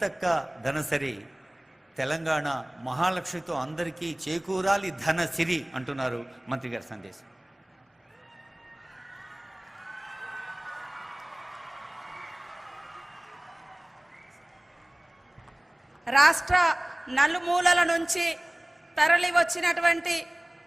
తక్క ధనసరి తెలంగాణ మహాలక్ష్మితో అందరికీ చేకూరాలి ధనసిరి అంటున్నారు మంత్రి గారి సందేశం. రాష్ట్ర నలుమూలల నుంచి తరలి వచ్చినటువంటి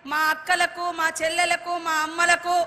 మా అక్కలకు మా చెల్లెలకు మా అమ్మలకు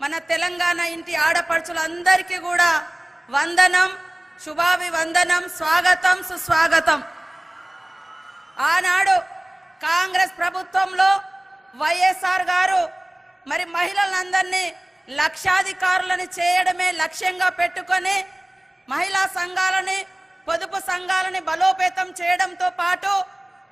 మన తెలంగాణ ఇంటి ఆడపడుచులందరికీ కూడా వందనం. శుభాభివందనం స్వాగతం సుస్వాగతం. ఆనాడు కాంగ్రెస్ ప్రభుత్వంలో వైఎస్ఆర్ గారు మరి మహిళలందరినీ లక్షాధికారులను చేయడమే లక్ష్యంగా పెట్టుకొని మహిళా సంఘాలని పొదుపు సంఘాలని బలోపేతం చేయడంతో పాటు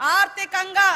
ఆర్థికంగా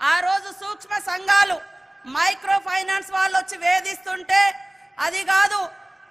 ఆ రోజు సూక్ష్మ సంఘాలు మైక్రో ఫైనాన్స్ వాళ్ళు వచ్చి వేధిస్తుంటే అది కాదు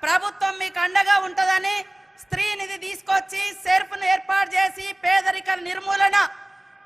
ప్రభుత్వం మీకు అండగా ఉంటుందని స్త్రీ నిధి తీసుకొచ్చి సెర్ఫ్ను ఏర్పాటు చేసి పేదరిక నిర్మూలన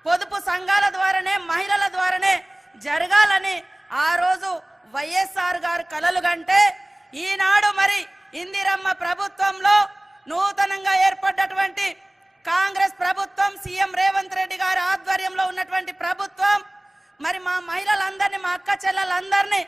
పొదుపు సంఘాల ద్వారానే మహిళల ద్వారానే జరగాలని ఆ రోజు వైఎస్ఆర్ గారు కలలు కంటే ఈనాడు మరి ఇందిరమ్మ ప్రభుత్వంలో నూతనంగా ఏర్పడ్డటువంటి కాంగ్రెస్ ప్రభుత్వం సీఎం రేవంత్ రెడ్డి గారి ఆధ్వర్యంలో ఉన్నటువంటి ప్రభుత్వం మరి మా మహిళలందరినీ మా అక్క చెల్లెలందరినీ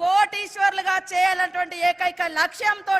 కోటీశ్వర్లుగా చేయాలన్నటువంటి ఏకైక లక్ష్యంతో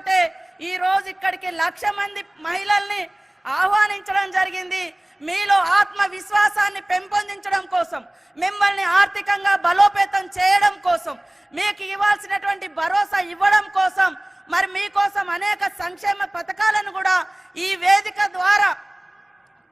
ఈ రోజు ఇక్కడికి లక్ష మంది మహిళల్ని ఆహ్వానించడం జరిగింది. మీలో ఆత్మవిశ్వాసాన్ని పెంపొందించడం కోసం మిమ్మల్ని ఆర్థికంగా బలోపేతం చేయడం కోసం మీకు ఇవ్వాల్సినటువంటి భరోసా ఇవ్వడం కోసం మరి మీకోసం అనేక సంక్షేమ పథకాలను కూడా ఈ వేదిక ద్వారా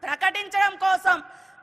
ప్రకటించడం కోసం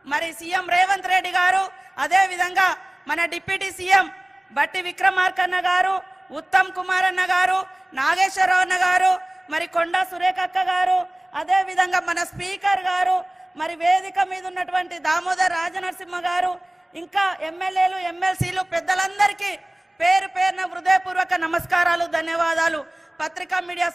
మరి సీఎం రేవంత్ రెడ్డి గారు అదేవిధంగా మన డిప్యూటీ సీఎం బట్టి విక్రమార్కన్న గారు ఉత్తమ్ కుమార్ అన్న గారు నాగేశ్వరరావు గారు మరి కొండా సురేఖక్క గారు అదే విధంగా మన స్పీకర్ గారు మరి వేదిక మీద ఉన్నటువంటి దామోదర్ రాజనరసింహ గారు ఇంకా ఎమ్మెల్యేలు ఎమ్మెల్సీలు పెద్దలందరికీ పేరు పేరున హృదయపూర్వక నమస్కారాలు ధన్యవాదాలు. పత్రికా మీడియా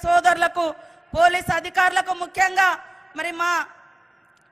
సోదరులకు పోలీస్ అధికారులకు ముఖ్యంగా మరి మా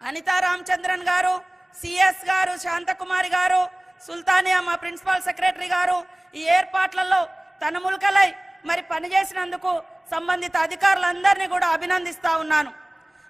అనితా రామచంద్రన్ గారు సిఎస్ గారు శాంతకుమారి గారు సుల్తానియా మా ప్రిన్సిపల్ సెక్రటరీ గారు ఈ ఏర్పాట్లలో తనములకలై మరి పనిచేసినందుకు సంబంధిత అధికారులందరినీ కూడా అభినందిస్తా ఉన్నాను.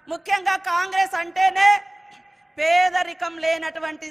ముఖ్యంగా కాంగ్రెస్ అంటేనే పేదరికం లేనటువంటి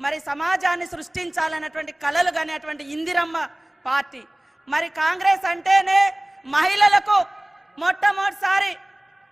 మరి సమాజాన్ని సృష్టించాలన్నటువంటి కలలు కనేటువంటి ఇందిరమ్మ పార్టీ. మరి కాంగ్రెస్ అంటేనే మహిళలకు మొట్టమొదటిసారి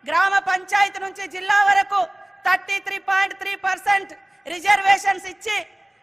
గ్రామ పంచాయతీ నుంచి జిల్లా వరకు thirty three point three percent reservations ఇచ్చి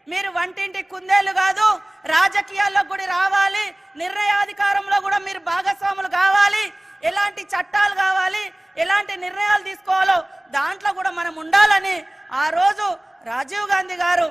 మీరు వంటింటి కుందేలు కాదు రాజకీయాల్లో కూడా రావాలి నిర్ణయాధికారంలో కూడా మీరు భాగస్వాములు కావాలి ఎలాంటి చట్టాలు కావాలి ఎలాంటి నిర్ణయాలు తీసుకోవాలో దాంట్లో కూడా మనం ఉండాలని ఆ రోజు రాజీవ్ గాంధీ గారు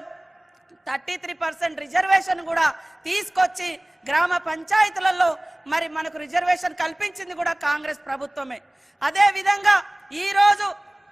థర్టీ త్రీ పర్సెంట్ రిజర్వేషన్ కూడా తీసుకొచ్చి గ్రామ పంచాయతీలలో మరి మనకు రిజర్వేషన్ కల్పించింది కూడా కాంగ్రెస్ ప్రభుత్వమే. అదే విధంగా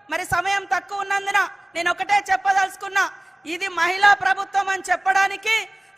మరి సమయం తక్కువ ఉన్నందున నేను ఒకటే చెప్పదలుచుకున్నా ఇది మహిళా ప్రభుత్వం అని చెప్పడానికి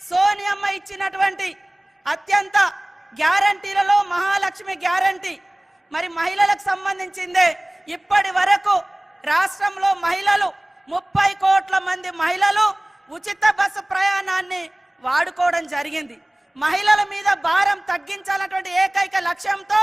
సోనియమ్మ ఇచ్చినటువంటి అత్యంత గ్యారంటీలలో మహాలక్ష్మి గ్యారంటీ. మరి మహిళలకు సంబంధించిందే. ఇప్పటి వరకు రాష్ట్రంలో మహిళలు ముప్పై కోట్ల మంది మహిళలు ఉచిత బస్సు ప్రయాణాన్ని వాడుకోవడం జరిగింది. మహిళల మీద భారం తగ్గించాలన్నటువంటి ఏకైక లక్ష్యంతో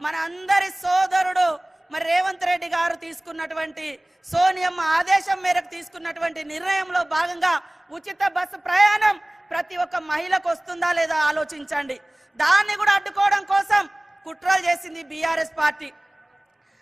మన అందరి సోదరుడు మరి రేవంత్ రెడ్డి గారు తీసుకున్నటువంటి సోనియమ్మ ఆదేశం మేరకు తీసుకున్నటువంటి నిర్ణయంలో భాగంగా ఉచిత బస్సు ప్రయాణం ప్రతి ఒక్క మహిళకు వస్తుందా లేదా ఆలోచించండి. దాన్ని కూడా అడ్డుకోవడం కోసం కుట్రలు చేసింది బీఆర్ఎస్ పార్టీ.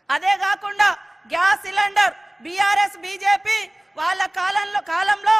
అదే కాకుండా గ్యాస్ సిలిండర్ బీఆర్ఎస్ బీజేపీ వాళ్ళ కాలంలో కాలంలో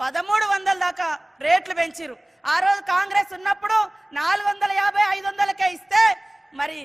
పదమూడు వందల దాకా రేట్లు పెంచిరు ఆ రోజు కాంగ్రెస్ ఉన్నప్పుడు నాలుగు వందల యాభై ఐదు వందలకే ఇస్తే మరి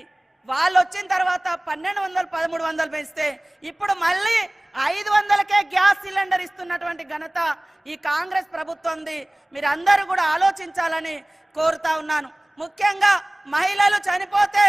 వాళ్ళు వచ్చిన తర్వాత పన్నెండు వందలు పదమూడు వందలు పెంచితే ఇప్పుడు మళ్ళీ ఐదు వందలకే గ్యాస్ సిలిండర్ ఇస్తున్నటువంటి ఘనత ఈ కాంగ్రెస్ ప్రభుత్వంది. మీరు అందరూ కూడా ఆలోచించాలని కోరుతా ఉన్నాను. ముఖ్యంగా మహిళలు చనిపోతే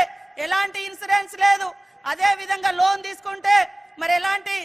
ఎలాంటి ఇన్సూరెన్స్ లేదు. అదే విధంగా లోన్ తీసుకుంటే మరి ఎలాంటి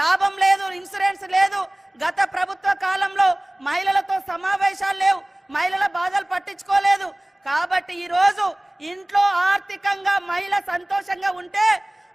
లాభం లేదు ఇన్సూరెన్స్ లేదు. గత ప్రభుత్వ కాలంలో మహిళలతో సమావేశాలు లేవు. మహిళల బాధలు పట్టించుకోలేదు. కాబట్టి ఈరోజు ఇంట్లో ఆర్థికంగా మహిళ సంతోషంగా ఉంటే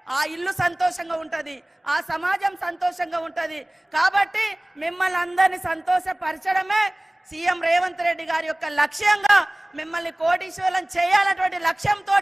ఆ ఇల్లు సంతోషంగా ఉంటుంది ఆ సమాజం సంతోషంగా ఉంటుంది. కాబట్టి మిమ్మల్ని అందరినీ సంతోషపరచడమే సీఎం రేవంత్ రెడ్డి గారి యొక్క లక్ష్యంగా మిమ్మల్ని కోటీశ్వరం చేయాలన్నటువంటి లక్ష్యంతో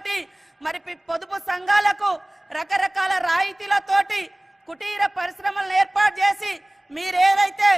మరి పొదుపు సంఘాలకు రకరకాల రాయితీలతోటి కుటీర పరిశ్రమలను ఏర్పాటు చేసి మీరేదైతే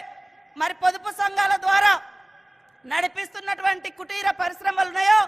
మరి పొదుపు సంఘాల ద్వారా నడిపిస్తున్నటువంటి కుటీర పరిశ్రమలు ఉన్నాయో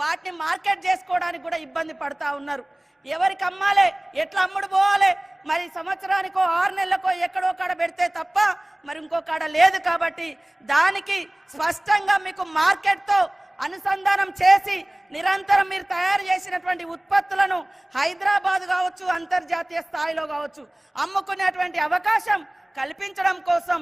వాటిని మార్కెట్ చేసుకోవడానికి కూడా ఇబ్బంది పడతా ఉన్నారు. ఎవరికి అమ్మాలి ఎట్లా అమ్ముడు పోవాలి? మరి సంవత్సరానికో ఆరు నెలలకో ఎక్కడో కాడ పెడితే తప్ప మరి ఇంకో కాడ లేదు కాబట్టి దానికి స్పష్టంగా మీకు మార్కెట్తో అనుసంధానం చేసి నిరంతరం మీరు తయారు చేసినటువంటి ఉత్పత్తులను హైదరాబాద్ కావచ్చు అంతర్జాతీయ స్థాయిలో కావచ్చు అమ్ముకునేటువంటి అవకాశం కల్పించడం కోసం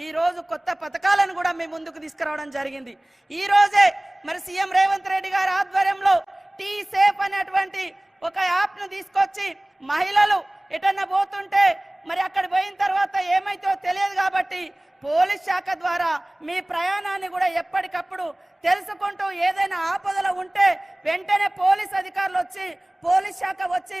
ఈరోజు కొత్త పథకాలను కూడా మేము ముందుకు తీసుకురావడం జరిగింది. ఈ రోజే మరి సీఎం రేవంత్ రెడ్డి గారి ఆధ్వర్యంలో టీ సేఫ్ అనేటువంటి ఒక యాప్ను తీసుకొచ్చి మహిళలు ఎటన్నా పోతుంటే మరి అక్కడ పోయిన తర్వాత ఏమైతో తెలియదు కాబట్టి పోలీస్ శాఖ ద్వారా మీ ప్రయాణాన్ని కూడా ఎప్పటికప్పుడు తెలుసుకుంటూ ఏదైనా ఆపదలో ఉంటే వెంటనే పోలీస్ అధికారులు వచ్చి పోలీస్ శాఖ వచ్చి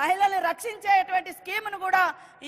మహిళల్ని రక్షించేటువంటి స్కీమ్ను కూడా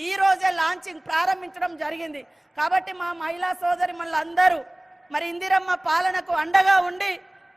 ఈ రోజే లాంచింగ్ ప్రారంభించడం జరిగింది. కాబట్టి మా మహిళా సోదరి అందరూ మరి ఇందిరమ్మ పాలనకు అండగా ఉండి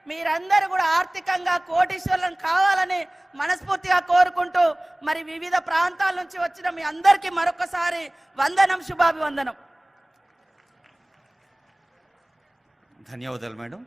మీరందరూ కూడా ఆర్థికంగా కోటీశ్వరులను కావాలని మనస్ఫూర్తిగా కోరుకుంటూ మరి వివిధ ప్రాంతాల నుంచి వచ్చిన మీ అందరికీ మరొకసారి వందనం శుభాభివందనం. ధన్యవాదాలు మేడం.